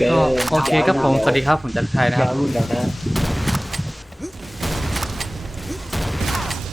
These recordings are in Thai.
เกิก็นโอเคครับผม สวัสดีครับ ผมจันทชัยนะคยารับวรุ่นแล้วนะ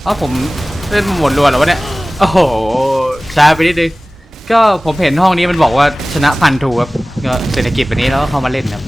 อ๋อผมเล่นหมดรัวแล้ววะเนี่ย โอ้โห ช้าไปนิดนึง ก็ผมเห็นห้องนี้มันบอกว่าชนะพันทูครับ ก็เศรษฐกิจแบบนี้แล้วก็เข้ามาเล่นครับ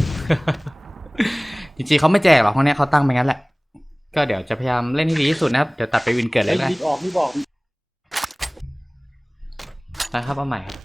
จริงๆเขาไม่แจกหรอกห้องเนี้ยเขาตั้งไปงั้นแหละ ก็เดี๋ยวจะพยายามเล่นให้ดีที่สุดนะครับ เดี๋ยวตัดไปวินเกิดเลยไอ้นะรีบออกรีบออกนะครับเอาใหม่ครับ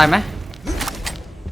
ตายไหม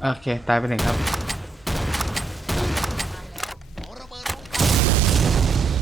โอเค ตายไปหนึ่งครับ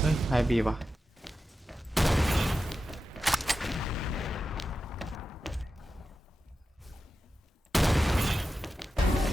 เฮ้ยไฮบีวะ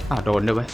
อ้าวโดนด้วยเว้ย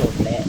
จบแล้ว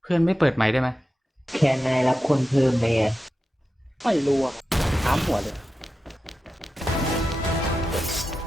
เพื่อนไม่เปิดไมค์ได้ไหมแค่นายรับคนเพิ่มไหมอะไม่รู้อะถามหัวเลย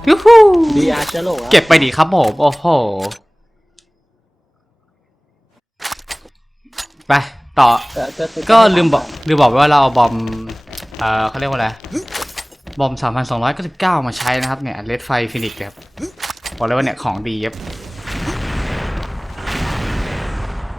ยูฮูดีอาร์เชโลอะเก็บไปดิครับผมโอ้โหไปต่อ เออจะจะก็ลืมบอกลืมบอกไปว่าเราเอาบอมเอ่อเขาเรียกว่าอะไร บอม 3,299 มาใช้นะครับเนี่ยเลดไฟฟินิกครับบอกเลยว่าเนี่ยของดีครับ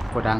โกดัง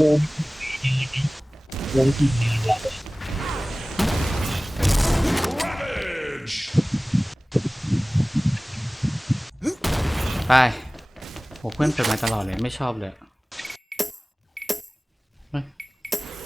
วงกี่นแล้วไปโหเพื่อนเปิดมาตลอดเลยไม่ชอบเลย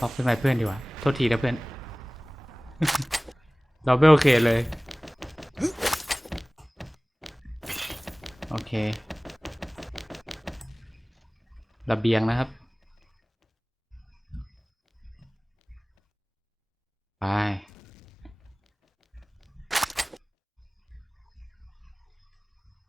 ออกเป็นไมเพื่อนดีกว่า โทษทีนะเพื่อน เราไม่โอเคเลย โอเค ระเบียงนะครับ ไป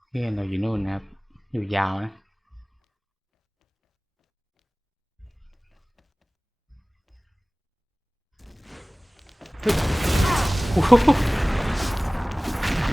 เพื่อ นเราอยู่นู่นนะครับ อยู่ยาวนะเฮ้ยโอ้โห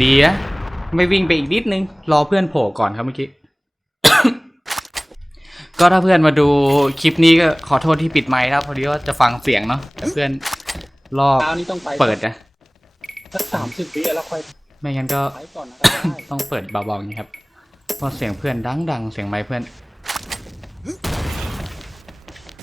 ดีอะไม่วิ่งไปอีกนิดนึง รอเพื่อนโผล่ก่อนครับเมื่อกี้ ก็ถ้าเพื่อนมาดูคลิปนี้ก็ขอโทษที่ปิดไมค์ครับ พอดีว่าจะฟังเสียงเนาะแต่เพื่อนรอบเช้านี้ต้องไปเปิดนะสักสามสิบวิแล้วค่อยไม่งั้นก็ไปก่อนนะก็ได้ต้องเปิดเบาๆอย่างนี้ครับ เพราะเสียงเพื่อนดังๆเสียงไมค์เพื่อน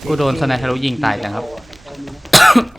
กูโดนสไนทะลุยิงตายจังครับเอามีนะ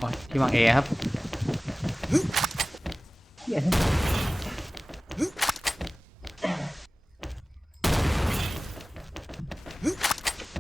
โอ๊ยที่วางเอครับ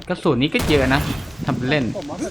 กระสุนนี้ก็เยอะนะทำเป็นเล่น ผมว่าจะ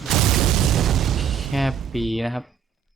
แค่ปีนะครับ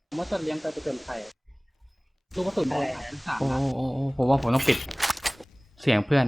ผมว่าจะเลี้ยงไปเป็นไข่ลูกกระสุนบอลสามโอ้นัดโอ้โอ้ผมว่าผมต้องปิด เสียงเพื่อน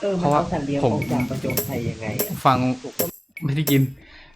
เออเพมันราะว่าเอาสัตว์เลี้ยงผมออกจากประจนภัยยังไงอะฟังถูกต้องไม่ได้กิน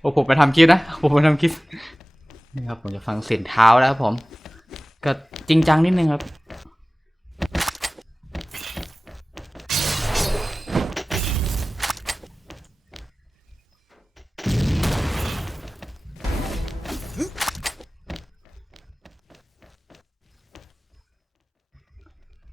โอ้ผมไปทำคลิปนะผมไปทำคลิปนี่ครับผมจะฟังเสียงเท้าแล้วครับผม ก็จริงจังนิดนึงครับ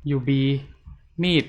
ยูบีมีด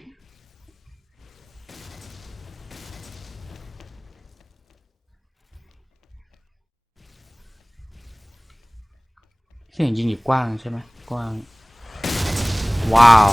สียงยิงอยู่กว้างใช่ไหมกว้าง ว้าว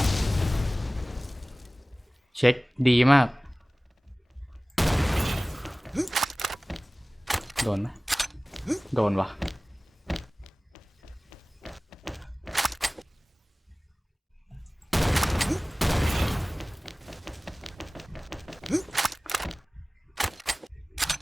เช็คดีมาก โดนไหมโดนวะ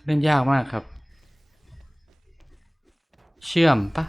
เล่นยากมากครับ เชื่อมปะ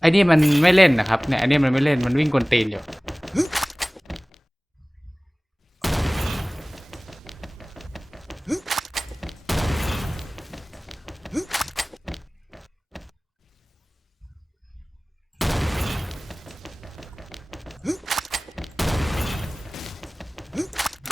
ไอ้นี่มันไม่เล่นนะครับ เนี่ยไอ้นี่มันไม่เล่นมันวิ่งกวนตีนอยู่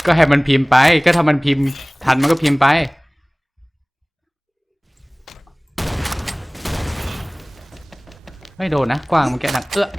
ก็ให้มันพิมพ์ไป ก็ถ้ามันพิมพ์ทันมันก็พิมพ์ไป ไม่โดนนะ กว้างมันแกหนักเออ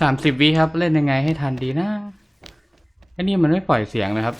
สามสิบวิครับ เล่นยังไงให้ทันดีนะไอ้นี่มันไม่ปล่อยเสียงนะครับ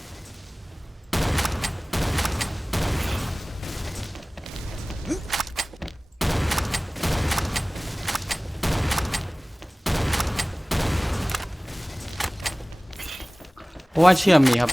เพราะว่าเชื่อมมีครับ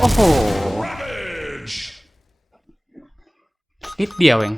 โอ้โห นิดเดียวเอง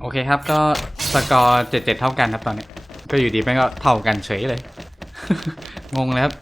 โอเคครับก็สกอร์เจ็ดเจ็ดเท่ากันครับตอนนี้ ก็อยู่ดีแม่งก็เท่ากันเฉยเลย งงเลยครับ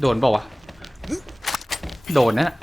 โดนบอกว่าวะ โดนนะ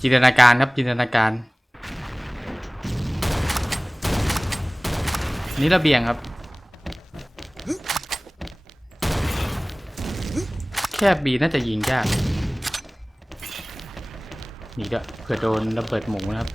จินตนาการครับจินตนาการนี่ระเบียงครับ แค่บีน่าจะยิงยากหนีด้วยเผื่อโดนระเบิดหมูนะครับ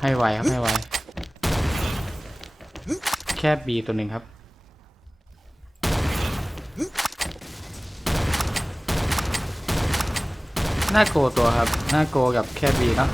ให้ไวครับให้ไวแค่บีตัวหนึ่งครับ หน้าโกตัวครับ หน้าโกกับแค่บีเนาะ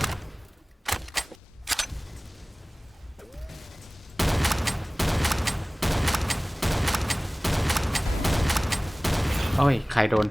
โอ้ย ใครโดน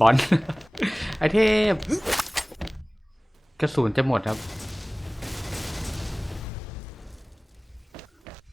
บอล ไอเทพ กระสุนจะหมดครับ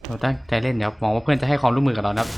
เราตั้งใจเล่นเดี๋ยวหวังว่าเพื่อนจะให้ความร่วมมือกับเรานะครับ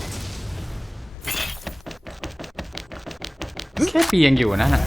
แค่ปียังอยู่นะฮะ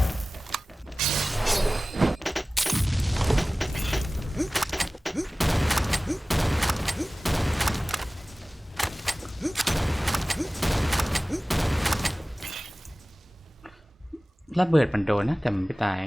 ระเบิดมันโดนนะแต่มันไม่ตาย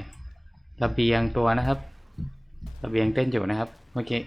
ระเบียงตัวนะครับ ระเบียงเต้นอยู่นะครับเมื่อกี้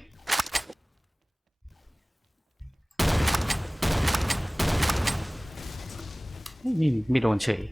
ไม่ไม่โดนเฉย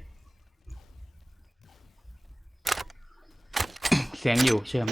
เสียงอยู่เชื่อม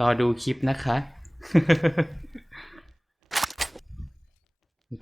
รอดูคลิปนะคะ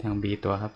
ทางบีตัวครับ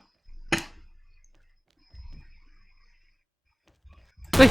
เฮ้ย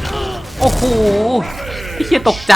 โอ้โหไอ้เหี้ยตกใจ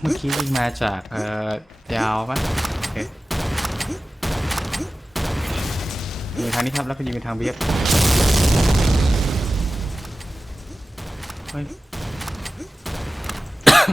เมื่อกี้วิ่งมาจากเอ่อยาวปะโอเคยิงทางนี้ครับแล้วก็ยิงไปทางเบียบเฮ้ย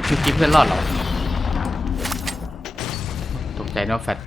เมื่อกี้เพื่อนรอดเหรอ ตกใจเนอะแฟด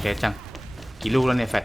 โอเคจัง กี่ลูกแล้วเนี่ยแฟด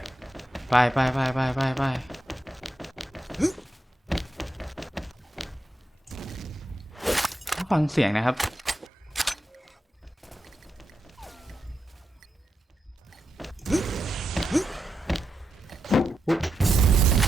ไปไปไปไปไปไปฟังเสียงนะครับ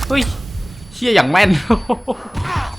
เฮ้ยเชี่ยอย่างแม่น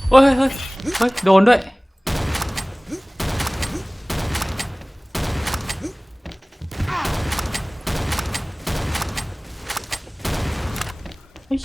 เฮ้ยเฮ้ยเฮ้ย โดนด้วย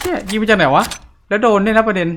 เชี่ยยิงไปจากไหนวะ แล้วโดนด้วยนะประเด็น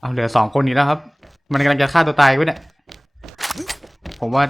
เอาเหลือสองคนนี้แล้วครับ มันกำลังจะฆ่าตัวตายไว้เนี่ย ผมว่า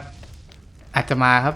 อาจจะมาครับ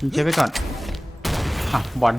ยิงเช็ไปก่อน อะ บอล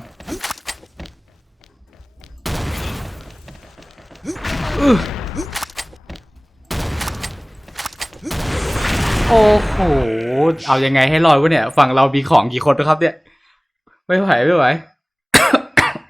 อื้อ โอ้โห เอายังไงให้รอดวะเนี่ย ฝั่งเรามีของกี่คนนะครับเนี่ย ไม่ไหวไม่ไหว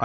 ไป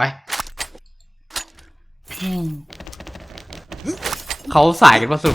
เขาสายกันมาสุด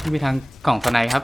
ที่มีทางกล่องสไนครับ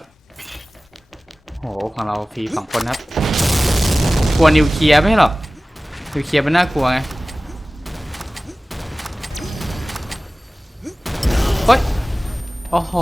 โห ของเราฟรีสองคนครับ กลัวนิวเคลียร์ไม่หรอก นิวเคลียร์มันน่ากลัวไง โอ้โห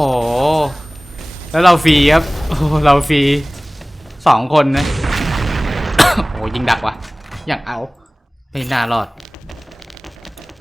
แล้วเราฟรีครับ โอ้เราฟรีสองคนนะ โอ้ยิงดักวะอย่างเอาไม่น่ารอด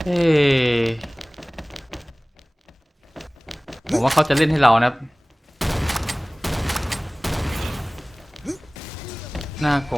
เอ้ผมว่าเขาจะเล่นให้เรานะครับหน้าโก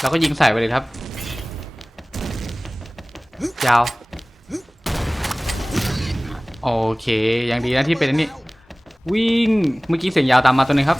เราก็ยิงใส่ไปเลยครับ ยาว โอเค ยังดีนะที่เป็นอันนี้ วิ่ง เมื่อกี้เสียงยาวตามมาตัวหนึงครับ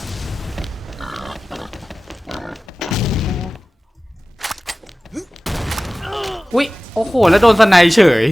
อุ้ย โอ้โห แล้วโดนสไนเฉย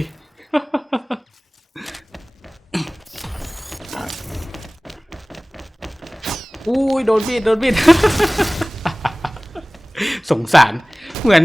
อุ้ย โดนบิดโดนบิด สงสาร เหมือน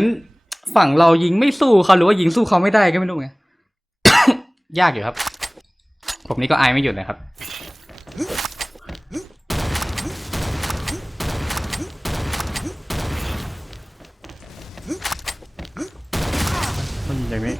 ฝั่งเรายิงไม่สู้เขาหรือว่ายิงสู้เขาไม่ได้ก็ไม่รู้ไง ยากอยู่ครับ ผมนี่ก็อายไม่หยุดนะครับ มันยิงอย่างนี้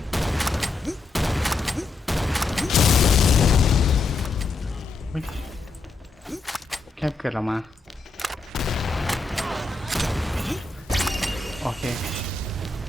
แคบเกิดเรามา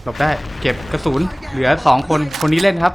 หลบได้ เก็บกระสุน เหลือสองคน คนนี้เล่นครับ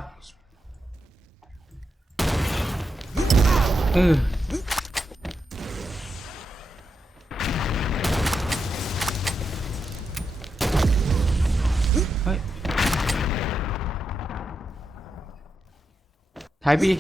เออเฮ้ยท้ายบี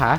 ขา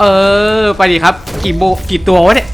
เออ ไปดิครับ กี่โบกี่ตัววะเนี่ย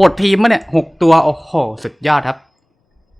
บททีมมะเนี่ยหกตัว โอ้โห สุดยอดครับ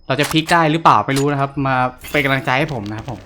เราจะพลิกได้หรือเปล่าไม่รู้นะครับ มาเป็นกำลังใจให้ผมนะครับผม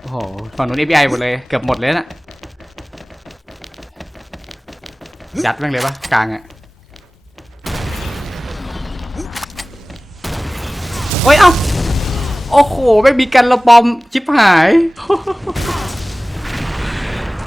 โอ้โห ฝั่งนู้น FBI หมดเลย เกือบหมดเลยนะยัดแม่งเลยปะกลางอะโอ้ย เอ้า โอ้โห ไม่มีกันระบอม ชิบหาย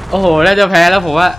โอ้โห น่าจะแพ้แล้วผมว่า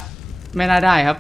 ไม่น่าได้ครับ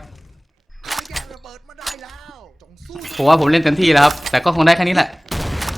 แยกระเบิดมาได้แล้วจงสู้ผมว่าผมเล่นเต็มที่แล้วครับ แต่ก็คงได้แค่นี้แหละ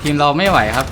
ทีมเราไม่ไหวครับ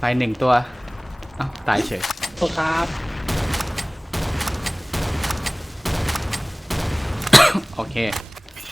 ไปหนึ่งตัวอ้าวตายเฉยโทษครับ โอเค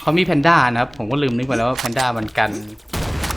เขามีแพนด้านะครับ ผมก็ลืมนึกไปแล้วว่าแพนด้ามันกัน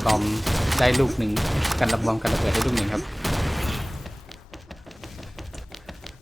บอมได้ลูกหนึ่งกันระบอมกันระเบิดได้ลูกหนึ่งครับ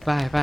ไปไป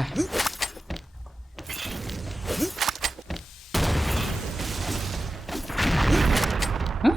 ฮะ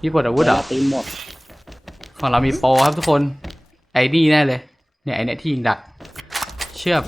พี่ปลดอาวุธเหรอตีหมด ของเรามีโปรครับทุกคน ไอ้นี่แน่เลย เนี่ยไอ้เนี่ยที่ยิงดัก เชื่อม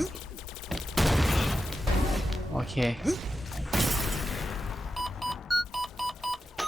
โอเค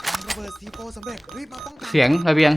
ทำระเบิดซีโฟสำเร็จรีบมาป้องกันเสียงระเบียง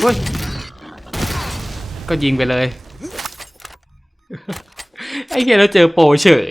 เฮ้ย ก็ยิงไปเลย ไอ้เฮียเราเจอโปเฉย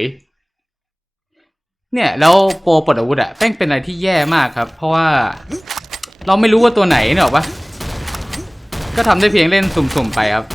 เนี่ย แล้วโปปลดอาวุธอะแป้งเป็นอะไรที่แย่มากครับ เพราะว่า เราไม่รู้ว่าตัวไหนเนี่ยหรอกปะก็ทำได้เพียงเล่นสุ่มๆไปครับ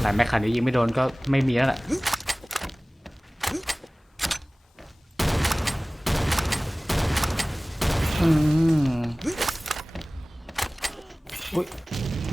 หลายแมคคันนี้ยิงไม่โดนก็ไม่มีแล้วแหละอืม อุ้ย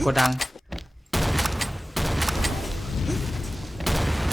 โกดัง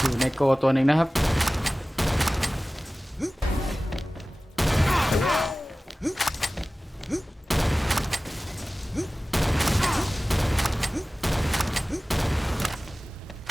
อยู่ในโกตัวหนึ่งนะครับ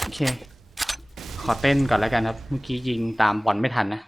โอเค ขอเต้นก่อนแล้วกันครับ เมื่อกี้ยิงตามบอลไม่ทันนะ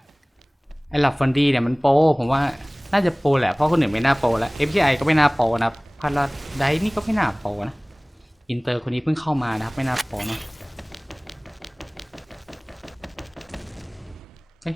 ไอ้หลับฟันดีเนี่ยมันโปรผมว่าน่าจะโปแหละเพราะคนอื่นไม่น่าโปแล้ว FPI ก็ไม่น่าโปนะครับ พาราไดนี่ก็ไม่น่าโปรนะ อินเตอร์คนนี้เพิ่งเข้ามานะครับ ไม่น่าโปรเนอะเฮ้ย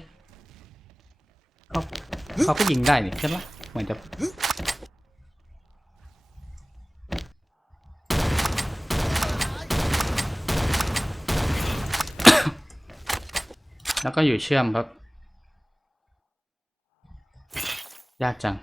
เขาเขาก็ยิงได้นี่ใช่ไหมเหมือนจะแล้วก็อยู่เชื่อมครับ ยากจัง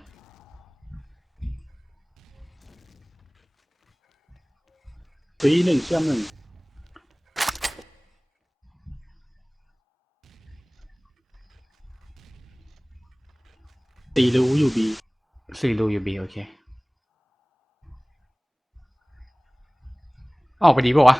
ตีหนึ่งเชื่อมหนึ่งสีรูอยู่บีสี่รูอยู่บีโอเค ออกไปดีป่าวะ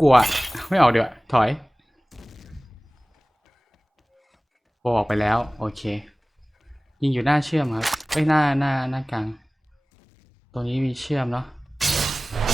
กลัว ไม่ออกเดี๋ยวถอยโอออกไปแล้ว โอเค ยิงอยู่หน้าเชื่อมครับไอ้หน้าหน้าหน้ากลาง ตรงนี้มีเชื่อมเนาะ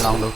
ลองดู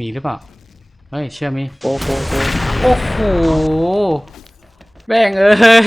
มีหรือเปล่า เฮ้ย เชื่อมีโอ้โหโอ้โหแม่งเอ้ย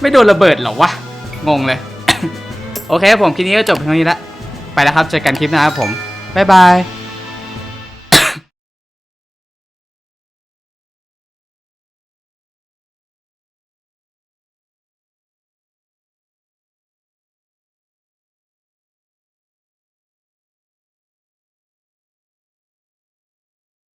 ไม่โดนระเบิดเหรอวะ งงเลย โอเคผมคลิปนี้ก็จบเพียงเท่านี้ละ ไปแล้วครับ เจอกันคลิปหน้าครับผม บ๊ายบาย